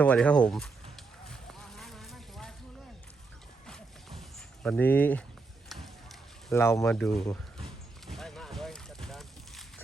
สวัสดีครับผม วันนี้เรามาดู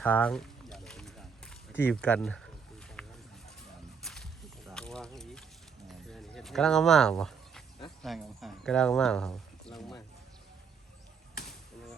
ช้างจีบกันกำลังเอามากปะนั่งกับห่างกำลังเอามากครับลังมาก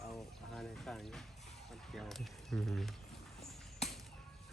เอาอาหารในข้างนี้มันเกี่ยวอืม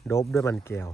โดบด้วยมันแก้ว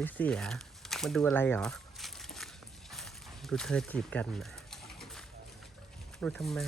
ฮ้ยเสียมาดูอะไรหรอ ดูเธอจีบกันนะดูทำไม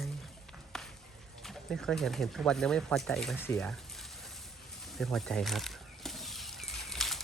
ไม่เคยเห็นเห็นทุกวันยังไม่พอใจมาเสีย ไม่พอใจครับ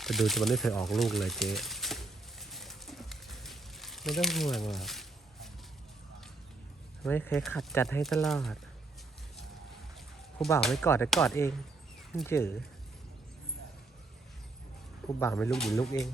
จะดูจะมันไม่เคยออกลูกเลยเจ๊ไม่ต้องห่วงหรอกไม่เคยขัดจัดให้ตลอดผู้บ่าวไม่กอดแต่กอดเองมันเจอ ผู้บ่าวไม่ลุกหนีลุกเอง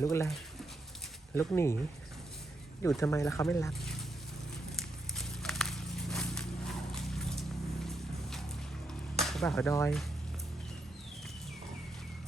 ลุกอะไร ลุกหนี อยู่ทำไมแล้วเขาไม่รัก ผู้บ่าวดอย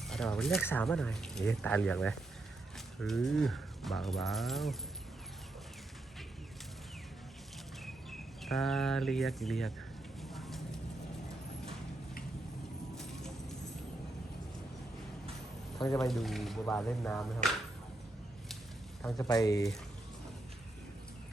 เอดอยไปเรียกสาวมาหน่อยเอ๊ะตาเหลืองเลยเออเบาเบาๆตาเรียกเรียก ทั้งจะไปดูบัวบานเล่นน้ำนะครับ ทั้งจะไป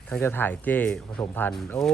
ทั้งจะถ่ายเจ้ผสมพันธุ์ โอ้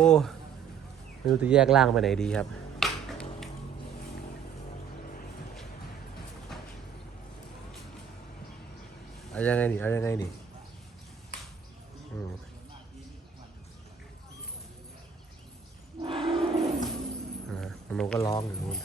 ไม่รู้จะแยกล่างไปไหนดีครับเอายังไงนี่เอายังไงนี่อืมอ่ามันก็ร้องอยู่นู่น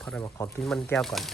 พอได้บอกขอกินมันแก้วก่อน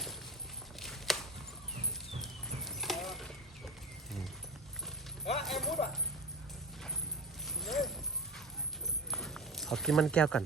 อกินมันแก้วก่อน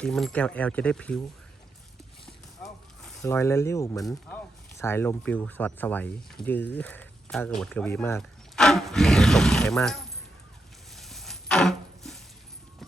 กินมันแก้วแอลจะได้ผิวลอยและลิ้วเหมือนสายลมปิวสวัดสวัยยื้อตากระบดกระวีมากตกใจมาก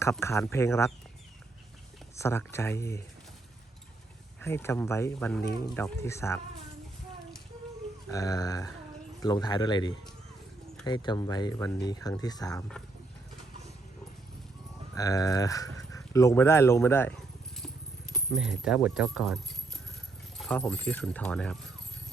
ขับขานเพลงรัก สลักใจ ให้จำไว้วันนี้ดอกที่สามเอ่อลงท้ายด้วยอะไรดี ให้จำไว้วันนี้ครั้งที่สาม ลงไม่ได้ลงไม่ได้แม่เจ้าบทเจ้ากรเพราะผมชื่อสุนทรนะครับ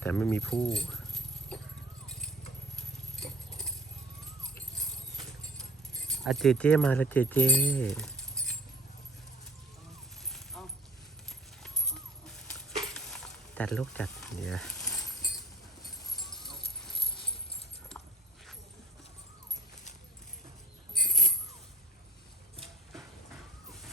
แต่ไม่มีผู้ อาเจเจมาแล้วเจเจจัดลูกจัดเนี่ย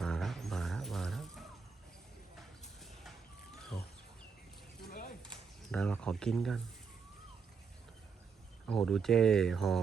มาแล้ว มาแล้ว มาแล้วโอ้ ได้ว่าขอกินกัน โอ้โห ดูเจ้หอ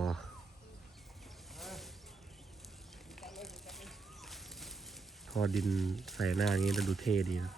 พอดินใส่หน้าอย่างนี้แล้วดูเท่ดีนะ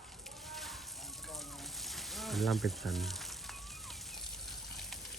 มันล่ำเป็นสัน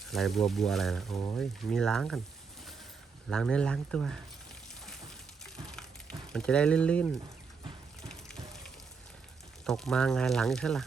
อะไรบัวบัวอะไรนะโอ้ย มีล้างกัน ล้างเนื้อล้างตัว มันจะได้ลื่นๆ ตกมาไงหลังอีกซะละ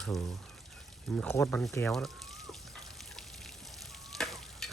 โหมันโคตรมันแก้วนะ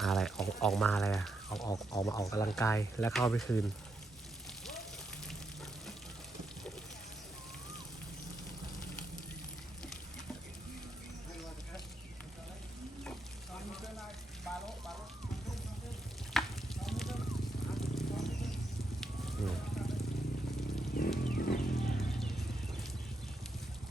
อะไรออกออกมาอะไรอะออกออกออกมาออกกำลังกายแล้วเข้าไปคืน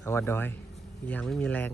เอาวัดดอยยังไม่มีแรง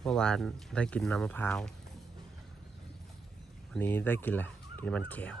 เมื่อวานได้กินน้ำมะพร้าววันนี้ได้กินอะไรกินมันแก้ว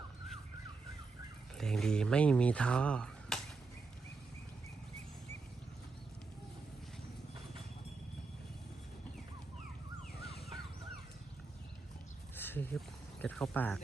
แรงดีไม่มีท้อชิบเก็ดเข้าปาก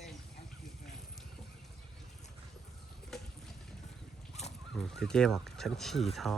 เจเจบอกฉันฉี่ท้อ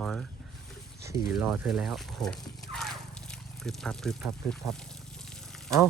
ฉี่รอเธอแล้ว โอ้โหปึ๊บพับปึ๊บพับปึ๊บพับ เอ้า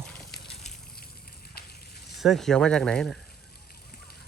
เสื้อเขียวมาจากไหนน่ะ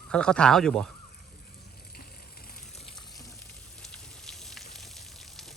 เขาเขาถามอยู่บ่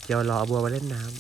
เกี่ยวรอเอาบัวมาเล่นน้ำ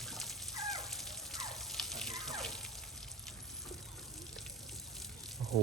โอ้โห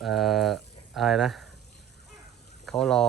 เอ่อ อะไรนะ เขารอ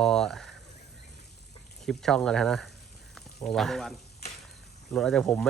คลิปช่องอะไรนะ บอกว่าวันหลุดเอาจากผมไหม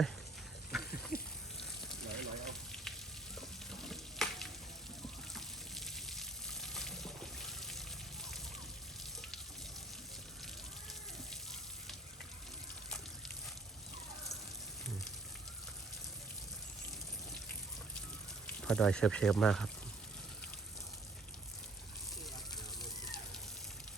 พอดอยเชิบเชิบๆมากครับ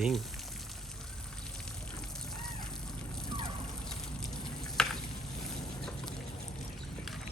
นิ่ง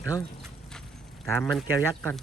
เอาตามมันแก้วยักษ์ก่อน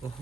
โอ้โห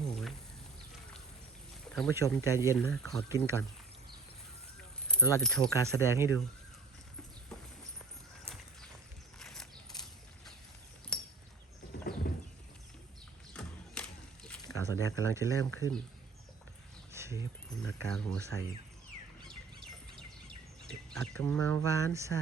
ท่านผู้ชมใจเย็นนะ ขอกินก่อน แล้วเราจะโชว์การแสดงให้ดูการแสดงกำลังจะเริ่มขึ้น ฟนาการหัวใสอักมาวานใส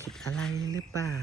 คิดอะไรหรือเปล่า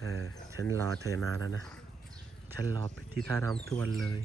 เออ ฉันรอเธอนานแล้วนะ ฉันรอไปที่ท่าน้ำทวนเลย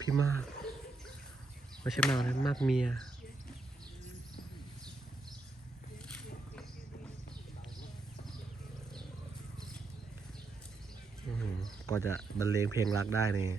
พี่มาก ไม่ใช่มากนะมากเมีย อื้อหือ ก็จะบรรเลงเพลงรักได้เนี่ย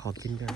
ขอกินกัน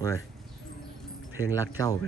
เว้ยเพลงรักเจ้าไป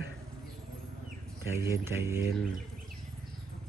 ใจเย็นใจเย็น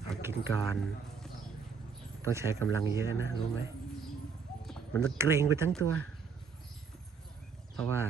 เอากินก่อน ต้องใช้กำลังเยอะนะรู้ไหม มันจะเกรงไปทั้งตัว เพราะว่า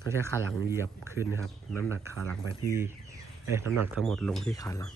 ต้องใช้ขาหลังเหยียบขึ้นนะครับ น้ำหนักขาหลังไปที่ เอ้น้ำหนักทั้งหมดลงที่ขาหลัง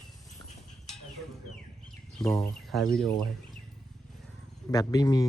บอถ่ายวิดีโอไว้ แบตไม่มี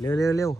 เร็วเร็วเร็ว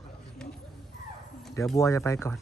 เดี๋ยวบัวจะไปก่อน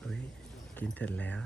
เฮ้ย กิน เสร็จแล้ว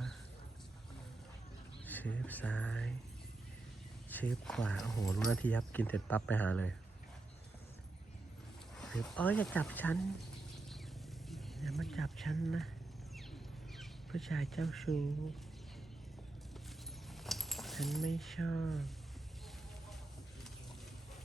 เชฟซ้ายเชฟขวา โอ้โหรู้นาที่ครับ กินเสร็จปั๊บไปหาเลยเชฟอ้ยอย่าจับฉันอย่ามาจับฉันนะ ผู้ชายเจ้าชู้ฉันไม่ชอบ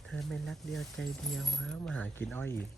เธอไม่รักเดียวใจเดียวฮะมาหากินอ้อยอีก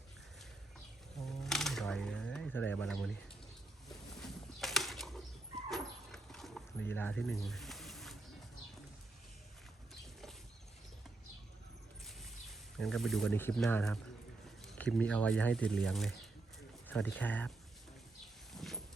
โอ้ยรอยเอ้ยแสดงบารมี ลีลาที่หนึ่งงั้นก็ไปดูกันในคลิปหน้านะครับ คลิปนี้เอาไว้อย่าให้ติดเหลียงเลย สวัสดีครับ